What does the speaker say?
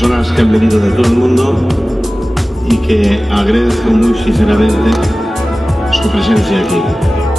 personas que han venido de todo el mundo y que agradezco muy sinceramente su presencia aquí.